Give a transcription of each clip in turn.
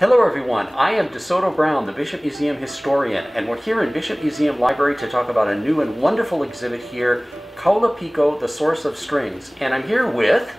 Hello everyone, I am DeSoto Brown, the Bishop Museum historian, and we're here in Bishop Museum Library to talk about a new and wonderful exhibit here, Kaula Piko, the Source of Strings. And I'm here with...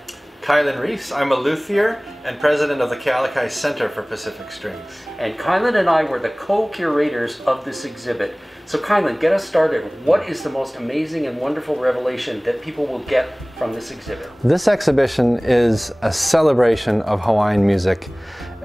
Kilin Reece. I'm a luthier and president of the Kealakai Center for Pacific Strings. And Kilin and I were the co-curators of this exhibit. So Kilin, get us started. What is the most amazing and wonderful revelation that people will get from this exhibit? This exhibition is a celebration of Hawaiian music.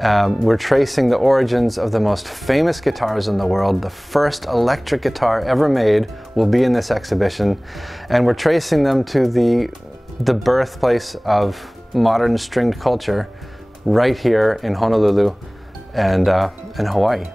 Um, we're tracing the origins of the most famous guitars in the world. The first electric guitar ever made will be in this exhibition. And we're tracing them to the the birthplace of modern stringed culture right here in Honolulu and uh, in Hawaii.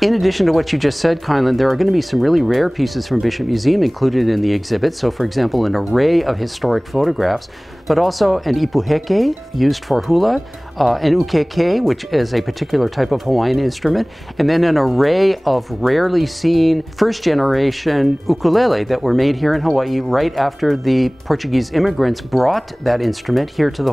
In addition to what you just said, Kilin, there are going to be some really rare pieces from Bishop Museum included in the exhibit. So for example, an array of historic photographs, but also an ipuheke used for hula, uh, an ukeke, which is a particular type of Hawaiian instrument, and then an array of rarely seen first generation ukulele that were made here in Hawaii right after the Portuguese immigrants brought that instrument here to the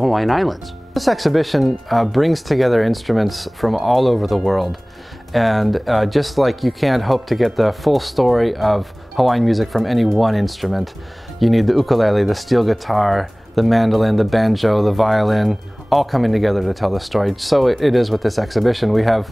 Hawaiian Islands. This exhibition uh, brings together instruments from all over the world. And uh, just like you can't hope to get the full story of Hawaiian music from any one instrument, you need the ukulele, the steel guitar, the mandolin, the banjo, the violin, all coming together to tell the story. So it is with this exhibition. We have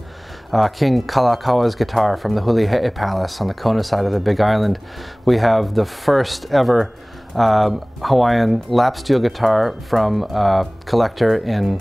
uh, King Kalakaua guitar from the Hulihe'e Palace on the Kona side of the Big Island. We have the first ever um, Hawaiian lap steel guitar from a collector in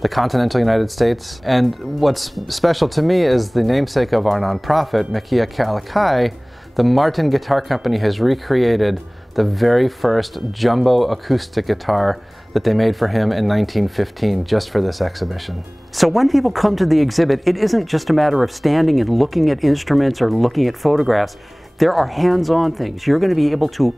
the continental United States. And what's special to me is the namesake of our nonprofit, Mekia Kealakai, the Martin Guitar Company has recreated the very first jumbo acoustic guitar that they made for him in 1915 just for this exhibition. So when people come to the exhibit, it isn't just a matter of standing and looking at instruments or looking at photographs. There are hands-on things. You're going to be able to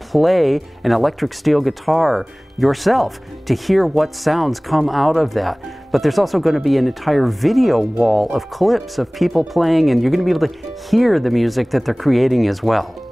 play an electric steel guitar yourself to hear what sounds come out of that. But there's also going to be an entire video wall of clips of people playing and you're going to be able to hear the music that they're creating as well.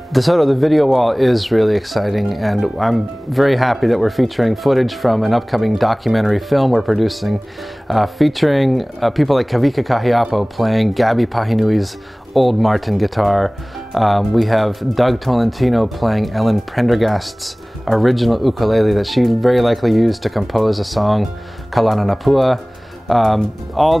DeSoto, the video wall is really exciting and I'm very happy that we're featuring footage from an upcoming documentary film we're producing uh, featuring uh, people like Kavika Kahiapo playing Gabby Pahinui's old Martin guitar. Um, we have Doug Tolentino playing Ellen Prendergast's original ukulele that she very likely used to compose a song, Kaulana Nā Pua. Um, all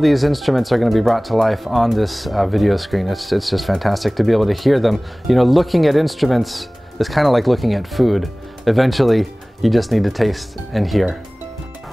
these instruments are going to be brought to life on this uh, video screen. It's, it's just fantastic to be able to hear them. You know, looking at instruments is kind of like looking at food. Eventually, you just need to taste and hear.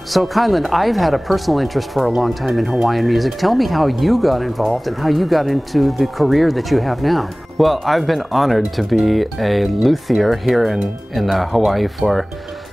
So Kilin, I've had a personal interest for a long time in Hawaiian music. Tell me how you got involved and how you got into the career that you have now. Well, I've been honored to be a luthier here in, in uh, Hawaii for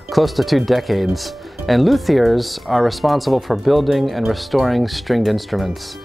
close to two decades. And luthiers are responsible for building and restoring stringed instruments.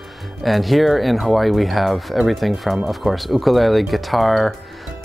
And here in Hawaii we have everything from, of course, ukulele, guitar,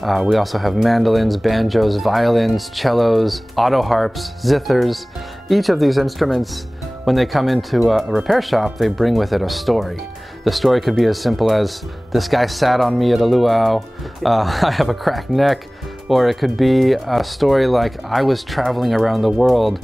uh, we also have mandolins, banjos, violins, cellos, auto harps, zithers. Each of these instruments, when they come into a repair shop, they bring with it a story. The story could be as simple as, this guy sat on me at a luau, uh, I have a cracked neck, or it could be a story like, I was traveling around the world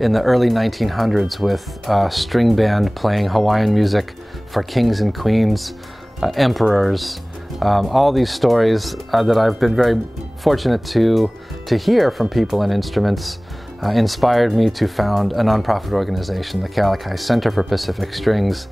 in the early 1900s with a string band playing Hawaiian music for kings and queens, uh, emperors, um, all these stories uh, that I've been very fortunate to, to hear from people and instruments uh, inspired me to found a nonprofit organization, the Kealakai Center for Pacific Strings,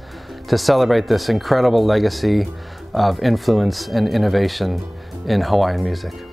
to celebrate this incredible legacy of influence and innovation in Hawaiian music.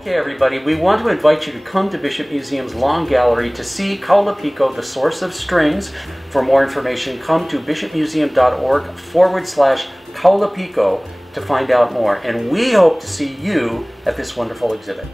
Okay everybody, we want to invite you to come to Bishop Museum's Long Gallery to see Kaula Piko, the source of strings. For more information, come to bishopmuseum.org forward slash Kaula Piko to find out more. And we hope to see you at this wonderful exhibit.